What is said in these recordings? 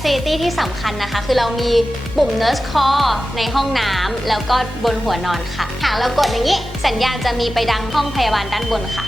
Facility ที่สำคัญนะคะ คือเรามีปุ่ม Nurse Call ในห้องน้ำแล้วก็บนหัวนอนค่ะ หากเรากดอย่างนี้ สัญญาณจะมีไปดังห้องพยาบาลด้านบนค่ะ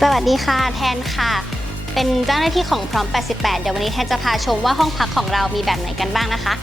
สวัสดีค่ะ แทนค่ะ เป็นเจ้าหน้าที่ของพร้อม 88 เดี๋ยววันนี้แทนจะพาชมว่าห้องพักของเรามีแบบไหนกันบ้างนะคะ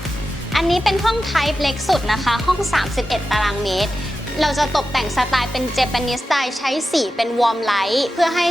อันนี้เป็นห้องไทป์เล็กสุดนะคะ ห้อง 31 ตารางเมตร เราจะตกแต่งสไตล์เป็นเจแปนิสสไตล์ใช้สีเป็นวอร์มไลท์เพื่อให้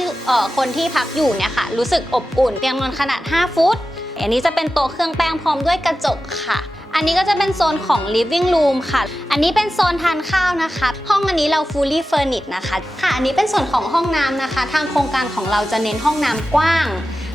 คนที่พักอยู่เนี่ยค่ะ รู้สึกอบอุ่นเตียงนอนขนาด 5 ฟุต อันนี้จะเป็นโต๊ะเครื่องแป้งพร้อมด้วยกระจกค่ะ อันนี้ก็จะเป็นโซนของ living room ค่ะ อันนี้เป็นโซนทานข้าวนะคะ ห้องอันนี้เรา fully furnished นะคะ ค่ะ อันนี้เป็นส่วนของห้องน้ำนะคะ ทางโครงการของเราจะเน้นห้องน้ำกว้าง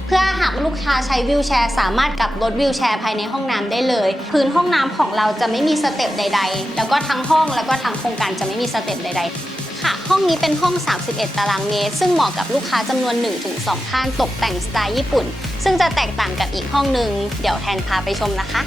เพื่อหากลูกค้าใช้วิวแชร์ สามารถกลับรถวิวแชร์ภายในห้องน้ำได้เลย พื้นห้องน้ำของเราจะไม่มีสเต็ปใด ๆ แล้วก็ทั้งห้องแล้วก็ทั้งโครงการจะไม่มีสเต็ปใด ๆค่ะห้องนี้เป็นห้อง 31 ตารางเมตร ซึ่งเหมาะกับลูกค้าจำนวน 1-2ท่านตกแต่งสไตล์ญี่ปุ่น ซึ่งจะแตกต่างกับอีกห้องหนึ่ง เดี๋ยวแทนพาไปชมนะคะ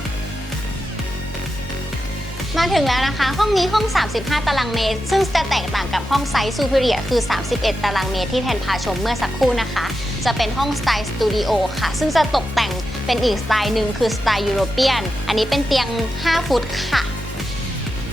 มาถึงแล้วนะคะ ห้องนี้ห้อง 35 ตารางเมตร ซึ่งจะแตกต่างกับห้องไซส์ซูเปอร์เรียคือ 31 ตารางเมตรที่แทนพาชมเมื่อสักครู่นะคะ จะเป็นห้องสไตล์สตูดิโอค่ะ ซึ่งจะตกแต่งเป็นอีกสไตล์หนึ่งคือสไตล์ยุโรเปียน อันนี้เป็นเตียง 5 ฟุตค่ะ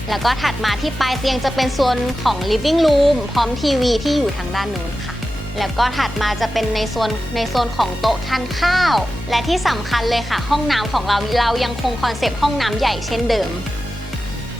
แล้วก็ถัดมาที่ปลายเตียงจะเป็นโซนของ living room พร้อมทีวีที่อยู่ทางด้านนู้นค่ะแล้วก็ถัดมาจะเป็นในโซนในโซนของโต๊ะทานข้าว และที่สำคัญเลยค่ะ ห้องน้ำของเราเรายังคงคอนเซปต์ห้องน้ำใหญ่เช่นเดิม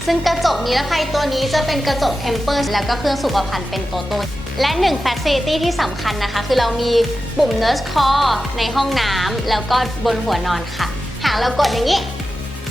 ซึ่งกระจกนิรภัยตัวนี้จะเป็นกระจกเทมเปอร์แล้วก็เครื่องสุขภัณฑ์เป็นโตโต้และหนึ่ง Facility ที่สำคัญนะคะ คือเรามีปุ่ม Nurse Call ในห้องน้ำแล้วก็บนหัวนอนค่ะ หากเรากดอย่างนี้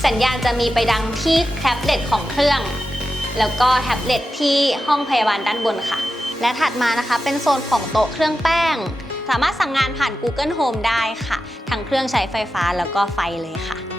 สัญญาณจะมีไปดังที่แท็บเล็ตของเครื่อง แล้วก็แท็บเล็ตที่ห้องพยาบาลด้านบนค่ะ และถัดมานะคะเป็นโซนของโต๊ะเครื่องแป้ง สามารถสั่งงานผ่าน Google Home ได้ค่ะ ทั้งเครื่องใช้ไฟฟ้าแล้วก็ไฟเลยค่ะ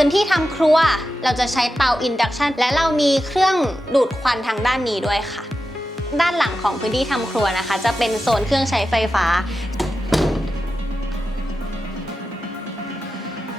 พื้นที่ทำครัว เราจะใช้เตาอินดักชันและเรามีเครื่องดูดควันทางด้านนี้ด้วยค่ะ ด้านหลังของพื้นที่ทำครัวนะคะ จะเป็นโซนเครื่องใช้ไฟฟ้า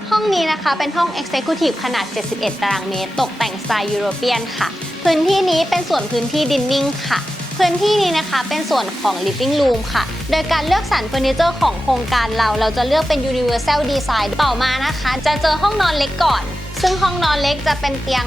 ห้องนี้นะคะเป็นห้อง Executive ขนาด 71 ตารางเมตร ตกแต่งสไตล์ยุโรเปียนค่ะ พื้นที่นี้เป็นส่วนพื้นที่ดินนิ่งค่ะ พื้นที่นี้นะคะเป็นส่วนของ living room ค่ะ โดยการเลือกสรรเฟอร์นิเจอร์ของโครงการเรา เราจะเลือกเป็น universal design ต่อมานะคะ จะเจอห้องนอนเล็กก่อน ซึ่งห้องนอนเล็กจะเป็นเตียง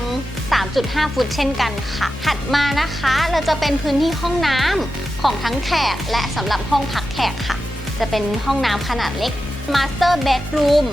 3.5 ฟุตเช่นกันค่ะ ถัดมานะคะเราจะเป็นพื้นที่ห้องน้ำของทั้งแขกและสำหรับห้องพักแขกค่ะ จะเป็นห้องน้ำขนาดเล็ก Master Bedroom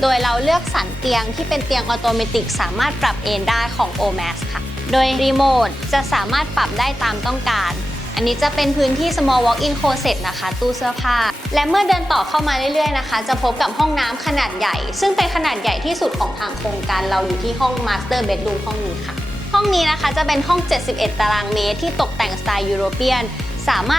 โดยเราเลือกสรรเตียงที่เป็นเตียงออโตเมติกสามารถปรับเอนได้ของ OMAS ค่ะ โดยรีโมทจะสามารถปรับได้ตามต้องการ อันนี้จะเป็นพื้นที่ small walk-in closet นะคะ ตู้เสื้อผ้า และเมื่อเดินต่อเข้ามาเรื่อยๆนะคะ จะพบกับห้องน้ำขนาดใหญ่ ซึ่งเป็นขนาดใหญ่ที่สุดของทางโครงการเราอยู่ที่ห้อง master bedroom ห้องนี้ค่ะ ห้องนี้นะคะจะเป็นห้อง 71 ตารางเมตร ที่ตกแต่งสไตล์ยุโรเปียน สามา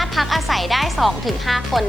รถพักอาศัยได้ 2-5 คน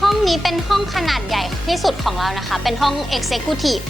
ห้องนี้เป็นห้องขนาดใหญ่ที่สุดของเรานะคะ เป็นห้อง Executive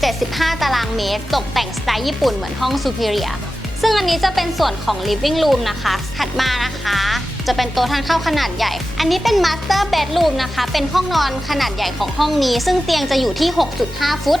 75 ตารางเมตร ตกแต่งสไตล์ญี่ปุ่นเหมือนห้อง Superior ซึ่งอันนี้จะเป็นส่วนของ living room นะคะ ถัดมานะคะ จะเป็นโต๊ะทานข้าวขนาดใหญ่ อันนี้เป็น master bedroom นะคะ เป็นห้องนอนขนาดใหญ่ของห้องนี้ ซึ่งเตียงจะอยู่ที่ 6.5 ฟุต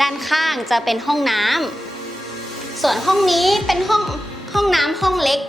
ด้านข้างจะเป็นห้องน้ำส่วนห้องนี้เป็นห้องห้องน้ำห้องเล็ก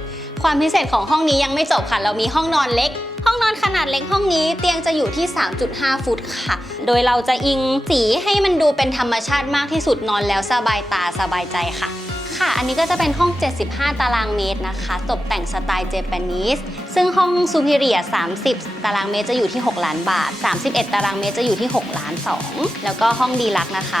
ความพิเศษของห้องนี้ยังไม่จบค่ะ เรามีห้องนอนเล็กห้องนอนขนาดเล็กห้องนี้เตียงจะอยู่ที่ 3.5 ฟุตค่ะ โดยเราจะอิงสีให้มันดูเป็นธรรมชาติมากที่สุดนอนแล้วสบายตาสบายใจค่ะ ค่ะ อันนี้ก็จะเป็นห้อง 75 ตารางเมตรนะคะ ตกแต่งสไตล์เจแปนิสซึ่งห้องซูเ e เรีย30 ตารางเมตรจะอยู่ที่ 6 ล้านบาท 31 ตารางเมตรจะอยู่ที่ 6 ล้าน 2 แล้วก็ห้องดีลักนะคะ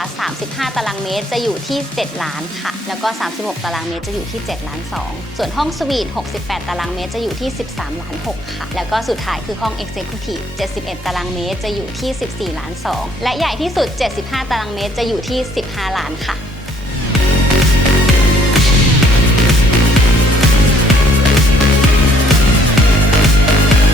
35 ตารางเมตรจะอยู่ที่ 7 ล้านค่ะ แล้วก็ 36 ตารางเมตรจะอยู่ที่ 7 ล้าน 2 ส่วนห้องสวีท 68 ตารางเมตรจะอยู่ที่ 13 ล้าน 6 ค่ะ แล้วก็สุดท้ายคือห้อง Executive 71 ตารางเมตรจะอยู่ที่ 14 ล้าน 2 และใหญ่ที่สุด 75 ตารางเมตรจะอยู่ที่ 15 ล้านค่ะ